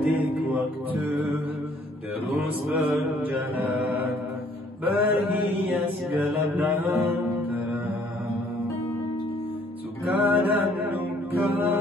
detik waktu terus berjalan Berhias gelap dan terang. Suka dan duka,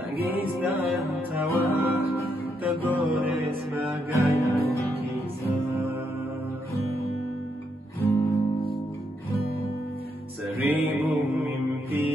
tangis dan tawa Tergores bagai Seribu mimpi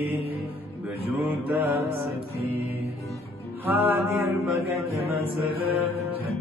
berjuta sepi Hadir bagai teman sejati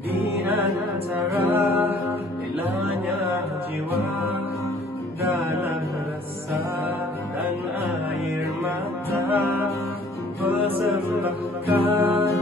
Di antara hilangnya jiwa Dalam rasa dan air mata Persembahkan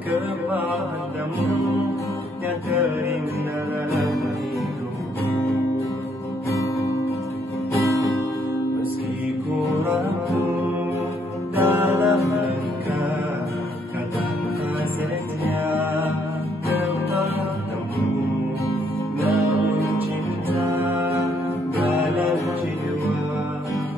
kepadamu Yang terindah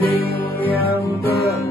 dirimu yang.